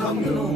ของหนู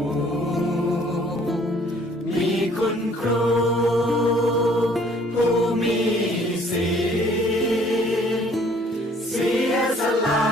มีคุณครูผู้มีศีลเสียสละ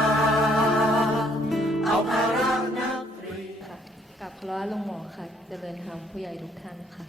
เอาภาระนักเรียนค่ะกับครวะลงหมอค่ะ เจริญธรรมผู้ใหญ่ทุกท่านค่ะ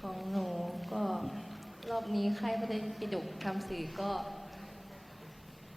ของหนูก็รอบนี้ค่ายพระเดชปิฎกทำสื่อก็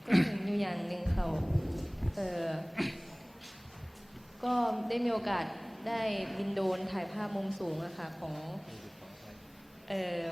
ก็เห็นอยู่อย่างหนึ่งเขา เออ ก็ได้มีโอกาสได้บินโดรนถ่ายภาพมุมสูงอะค่ะของเออ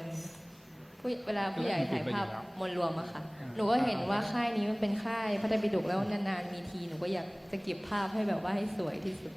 ผู้เวลาผู้ใหญ่ถ่ายภาพมวลรวมอะค่ะ หนูก็เห็นว่าค่ายนี้มันเป็นค่ายพระไตรปิฎกแล้วนานๆมีที หนูก็อยากจะเก็บภาพให้แบบว่าให้สวยที่สุด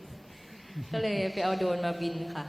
ก็เลยไปเอาโดรนมาบินค่ะ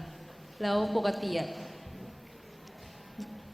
แล้วปกติอะ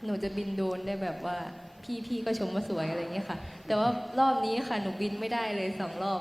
หนูจะบินโดรนได้แบบว่าพี่พี่ก็ชมว่าสวยอะไรอย่างเงี้ยค่ะ แต่ว่ารอบนี้ค่ะหนูบินไม่ได้เลยสองรอบ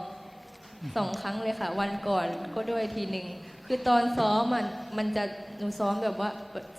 สองครั้งเลยค่ะ วันก่อนก็ด้วยทีหนึ่งคือตอนซ้อมมันมันจะหนูซ้อมแบบว่า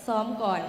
ซ้อมก่อน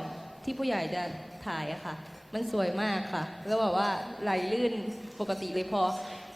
ที่ผู้ใหญ่จะถ่ายอะค่ะ มันสวยมากค่ะ แล้วแบบว่าไหลลื่นปกติเลยพอ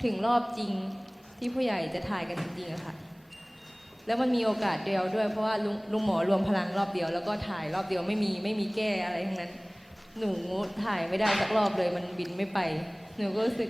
ถึงรอบจริงที่ผู้ใหญ่จะถ่ายกันจริงๆอะค่ะ แล้วมันมีโอกาสเดียวด้วยเพราะว่าลุงลุงหมอรวมพลังรอบเดียว แล้วก็ถ่ายรอบเดียวไม่มีไม่มีแก้อะไรทั้งนั้น หนูถ่ายไม่ได้สักรอบเลยมันบินไม่ไป หนูก็รู้สึก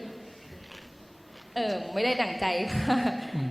เออไม่ได้ดั่งใจค่ะ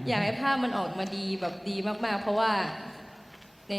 อยากให้ภาพมันออกมาดีแบบดีมากๆ เพราะว่า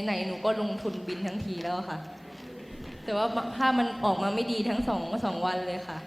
ไหนๆหนูก็ลงทุนบินทั้งทีแล้วอะค่ะ แต่ว่าภาพมันออกมาไม่ดีทั้งสองสองวันเลยค่ะ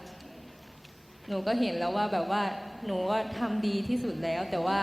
หนูก็เห็นแล้วว่าแบบว่าหนูก็ทำดีที่สุดแล้ว แต่ว่า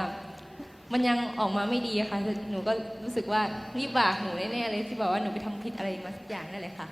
มันยังออกมาไม่ดีอะค่ะ หนูก็รู้สึกว่าวิบากหนูแน่ๆเลยที่บอกว่าหนูไปทำผิดอะไรมาสักอย่างนั่นแหละค่ะ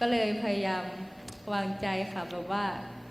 ก็เลยพยายามวางใจค่ะแบบว่า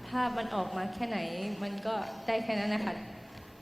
ภาพมันออกมาแค่ไหน มันก็ได้แค่นั้นนะคะ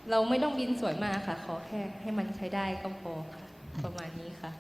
เราไม่ต้องบินสวยมากค่ะ ขอแค่ให้มันใช้ได้ก็พอค่ะ ประมาณนี้ค่ะ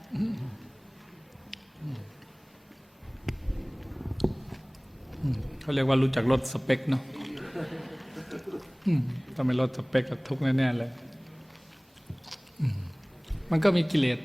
เขาเรียกว่ารู้จักลดสเปคเนาะถ้าไม่ลดสเปคก็ทุกแน่ๆเลย มันก็มีกิเลส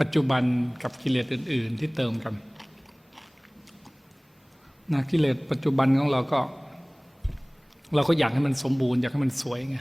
ปัจจุบันกับกิเลสอื่น ๆ ที่เติมกัน นะกิเลสปัจจุบันของเราก็ เราก็อยากให้มันสมบูรณ์อยากให้มันสวยไง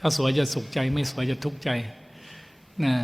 ถ้าสวยจะสุขใจ ไม่สวยจะทุกข์ใจนะ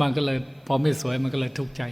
มันก็เลยพอไม่สวยมันก็เลยทุกข์ใจ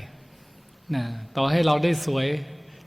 นะต่อให้เราได้สวย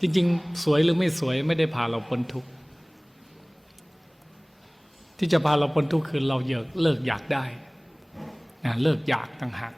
จริง ๆ สวยหรือไม่สวยไม่ได้พาเราพ้นทุกข์ที่จะพาเราพ้นทุกข์คือเราเลิกเลิกอยากได้นะเลิกอยากต่างหาก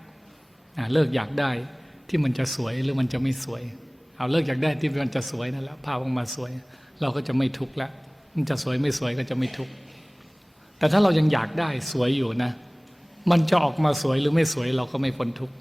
นะเลิกอยากได้ที่มันจะสวยหรือมันจะไม่สวย เอาเลิกอยากได้ที่มันจะสวยนั่นแหละภาพออกมาสวย เราก็จะไม่ทุกข์แล้วมันจะสวยไม่สวยก็จะไม่ทุกข์แต่ถ้าเรายังอยากได้สวยอยู่นะ มันจะออกมาสวยหรือไม่สวยเราก็ไม่พ้นทุกข์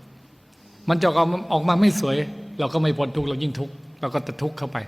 มันจะออกมาออกมาไม่สวย เราก็ไม่พ้นทุกข์เรายิ่งทุกข์เราก็จะทุกข์เข้าไป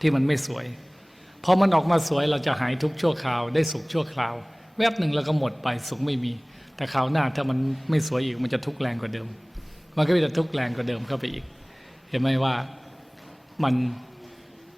ที่มันไม่สวยพอมันออกมาสวยเราจะหายทุกข์ชั่วคราวได้สุขชั่วคราว แวบหนึ่งแล้วก็หมดไปสุขไม่มี แต่คราวหน้าถ้ามันไม่สวยอีกมันจะทุกข์แรงกว่าเดิม มันก็จะทุกข์แรงกว่าเดิมเข้าไปอีก เห็นไหมว่ามัน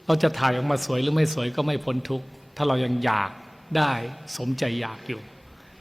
เราจะถ่ายออกมาสวยหรือไม่สวยก็ไม่พ้นทุกข์ถ้าเรายังอยากได้สมใจอยากอยู่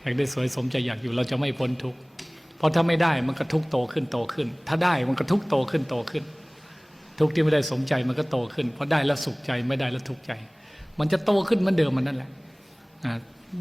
อยากได้สวยสมใจอยากอยู่ เราจะไม่พ้นทุกข์เพราะถ้าไม่ได้มันก็ทุกโตขึ้นโตขึ้น ถ้าได้มันก็ทุกโตขึ้นโตขึ้น ทุกที่ไม่ได้สมใจมันก็โตขึ้นเพราะได้แล้วสุขใจไม่ได้แล้วทุกข์ใจ มันจะโตขึ้นเหมือนเดิมมันนั่นแหละ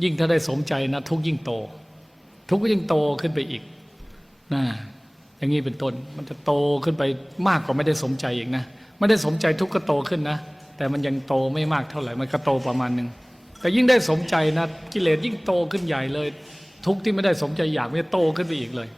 ยิ่งถ้าได้สมใจนะ ทุกยิ่งโต ทุกก็ยิ่งโตขึ้นไปอีกนะ อย่างนี้เป็นต้น มันจะโตขึ้นไปมากกว่าไม่ได้สมใจอีกนะ ไม่ได้สมใจทุกข์ก็โตขึ้นนะ แต่มันยังโตไม่มากเท่าไหร่ มันก็โตประมาณหนึ่ง แต่ยิ่งได้สมใจนะ กิเลสยิ่งโตขึ้นใหญ่เลย ทุกข์ที่ไม่ได้สมใจอยากมันจะโตขึ้นไปอีกเลย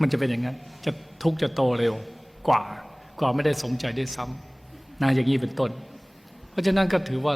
มันจะเป็นอย่างนั้น จะทุกข์จะโตเร็วกว่า กว่าไม่ได้สมใจได้ซ้ำนะอย่างนี้เป็นต้น เพราะฉะนั้นก็ถือว่า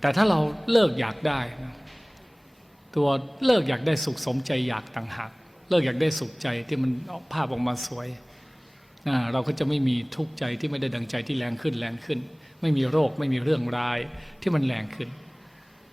แต่ถ้าเราเลิกอยากได้นะตัวเลิกอยากได้สุขสมใจอยากต่างหาก เลิกอยากได้สุขใจที่มันภาพออกมาสวยเราก็จะไม่มีทุกข์ใจที่ไม่ได้ดังใจที่แรงขึ้นแรงขึ้น ไม่มีโรคไม่มีเรื่องร้ายที่มันแรงขึ้น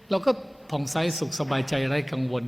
เราก็ผ่องใสสุขสบายใจไร้กังวล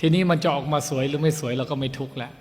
ทีนี้มันจะออกมาสวยหรือไม่สวยเราก็ไม่ทุกข์แล้ว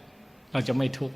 เราจะไม่ทุกข์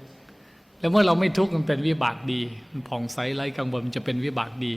แล้วเมื่อเราไม่ทุกข์มันเป็นวิบากดี มันผ่องใสไร้กังวลมันจะเป็นวิบากดี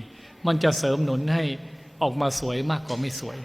มันจะเสริมหนุนให้ออกมาสวยมากกว่าไม่สวย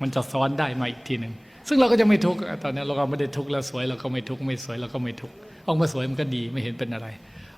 มันจะซ้อนได้มาอีกทีหนึ่ง ซึ่งเราก็จะไม่ทุกข์ตอนนี้เราก็ไม่ได้ทุกข์แล้วสวยเราก็ไม่ทุกข์ไม่สวยเราก็ไม่ทุกข์ออกมาสวยมันก็ดีไม่เห็นเป็นอะไร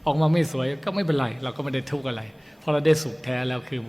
ออกมาไม่สวยก็ไม่เป็นไร เราก็ไม่ได้ทุกข์อะไร เพราะเราได้สุขแท้แล้วคือ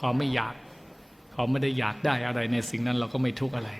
ความไม่อยากความไม่ได้อยากได้อะไรในสิ่งนั้นเราก็ไม่ทุกข์อะไร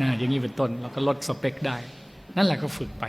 นะอย่างนี้เป็นต้นเราก็ลดสเปคได้ นั่นแหละก็ฝึกไป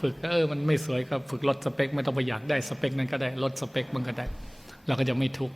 ฝึกเออมันไม่สวยก็ฝึกลดสเปค ไม่ต้องไปอยากได้สเปคนั้นก็ได้ลดสเปคมันก็ได้ เราก็จะไม่ทุกข์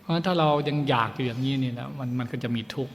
เพราะฉะนั้นถ้าเรายังอยากอยู่อย่างนี้นี่นะมันมันก็จะมีทุกข์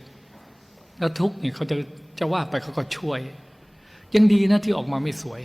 แล้วทุกข์นี่เขาจะจะว่าไปเขาก็ช่วย ยังดีนะที่ออกมาไม่สวย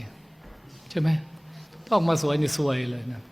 ใช่ไหมถ้าออกมาสวยนี่สวยเลยนะ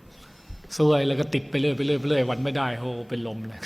สวยแล้วก็ติดไปเรื่อยไปเรื่อยไปเรื่อยวันไม่ได้โหเป็นลมเลย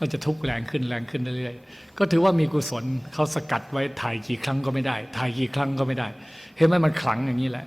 มันจะทุกข์แรงขึ้นแรงขึ้นเรื่อยๆก็ถือว่ามีกุศลเขาสกัดไว้ถ่ายกี่ครั้งก็ไม่ได้ ถ่ายกี่ครั้งก็ไม่ได้ เห็นไหมมันขลังอย่างนี้แหละ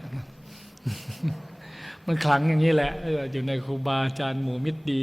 มันขลังอย่างนี้แหละอยู่ในครูบาอาจารย์หมู่มิตรดี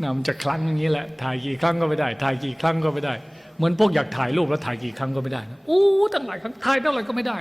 นะมันจะคลังอย่างนี้แหละ ถ่ายกี่ครั้งก็ไม่ได้ ถ่ายกี่ครั้งก็ไม่ได้ เหมือนพวกอยากถ่ายรูปแล้วถ่ายกี่ครั้งก็ไม่ได้นะโอ้ตั้งหลายครั้งถ่ายเท่าไหร่ก็ไม่ได้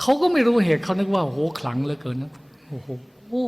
เขาก็ไม่รู้เหตุเขานึกว่าโอ้โหขลังเหลือเกินนะโอ้โหโอ้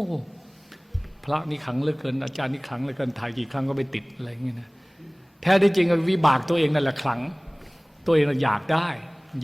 พระนี่ขลังเหลือเกิน อาจารย์นี่ขลังเหลือเกินถ่ายกี่ครั้งก็ไม่ติดอะไรอย่างเงี้ยนะแท้ที่จริงวิบากตัวเองนั่นแหละขลัง ตัวเองอยากได้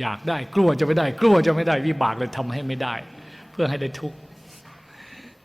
อยากได้กลัวจะไม่ได้ กลัวจะไม่ได้วิบากเลยทำให้ไม่ได้ เพื่อให้ได้ทุกข์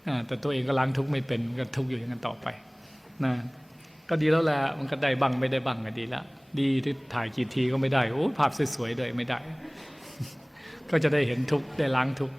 อ่าแต่ตัวเองก็ล้างทุกข์ไม่เป็นก็ทุกข์อยู่อย่างนั้นต่อไปนะ ก็ดีแล้วแหละมันก็ได้บ้างไม่ได้บ้างก็ดีละดีที่ถ่ายกี่ทีก็ไม่ได้โอ้ภาพสวยๆเลยไม่ได้ ก็จะได้เห็นทุกได้ล้างทุก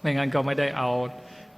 ไม่งั้นก็ไม่ได้เอา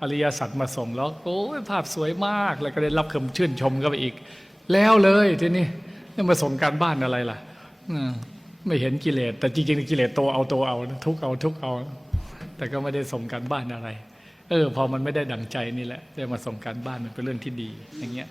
อริยสัจมาส่งแล้วโอ้ภาพสวยมากแล้วก็ได้รับคำชื่นชมก็ไปอีก แล้วเลยทีนี้จะมาส่งการบ้านอะไรล่ะอไม่เห็นกิเลสแต่จริงๆกิเลสโตเอาโตเอาทุกเอาทุกเอา แต่ก็ไม่ได้ส่งการบ้านอะไร เออ พอมันไม่ได้ดังใจนี่แหละจะมาส่งการบ้านมันเป็นเรื่องที่ดีอย่างเงี้ย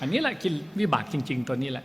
อันนี้แหละกินวิบากจริง ๆ ตัวนี้แหละ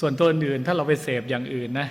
ส่วนตัวอื่นถ้าเราไปเสพอย่างอื่นนะ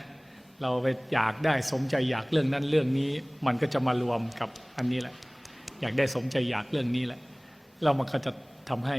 เราไปอยากได้สมใจอยากเรื่องนั้นเรื่องนี้ มันก็จะมารวมกับอันนี้แหละ อยากได้สมใจอยากเรื่องนี้แหละ เรามันก็จะทำให้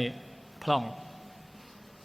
พร่อง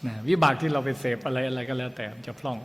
นะวิบากที่เราไปเสพอะไรอะไรก็แล้วแต่จะพร่อง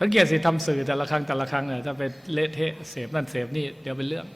สังเกตสิทำสื่อแต่ละครั้งแต่ละครั้งเนี่ยถ้าไปเละเทะเสพนั่นเสพนี่เดี๋ยวเป็นเรื่อง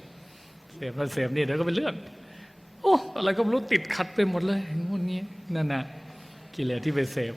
เสพนั่นเสพนี่เดี๋ยวก็เป็นเรื่องโอ้อะไรก็ไม่รู้ติดขัดไปหมดเลยงวดนี้นั่นน่ะ กิเลสที่ไปเสพ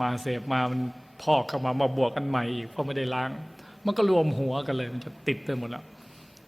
มาเสพมามันพอกเข้ามามาบวกกันใหม่อีกเพราะไม่ได้ล้าง มันก็รวมหัวกันเลย มันจะติดไปหมดแล้ว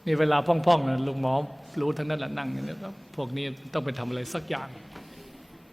นี่เวลาพ่องๆนะลุงหมอรู้ทั้งนั้นแหละนั่งอย่างนี้แล้วพวกนี้ต้องไปทำอะไรสักอย่าง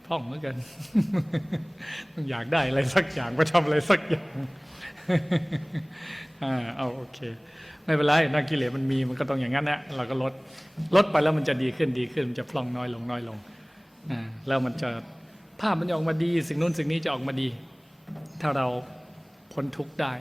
พ่องเหมือนกันต้องอยากได้อะไรสักอย่างไปทำอะไรสักอย่างอ่าเอาโอเค ไม่เป็นไรนักกิเลสมันมีมันก็ต้องอย่างนั้นแหละเราก็ลดลดไปแล้วมันจะดีขึ้นดีขึ้นมันจะพล่องน้อยลงน้อยลงอ่าแล้วมันจะ ภาพมันจะออกมาดี สิ่งนู้นสิ่งนี้จะออกมาดี ถ้าเราพ้นทุกข์ได้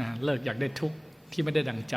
นะเลิกอยากได้ทุกข์ที่ไม่ได้ดังใจ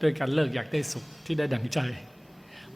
ด้วยการเลิกอยากได้สุขที่ได้ดังใจ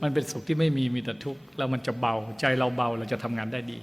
มันเป็นสุขที่ไม่มีมีแต่ทุกข์แล้วมันจะเบาใจเราเบาเราจะทำงานได้ดี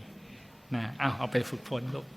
นะอ้าวเอาไปฝึกฝนลูก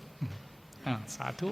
อ้าวสาธุ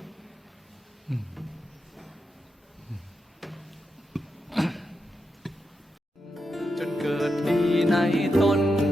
จนเกิดดีในตน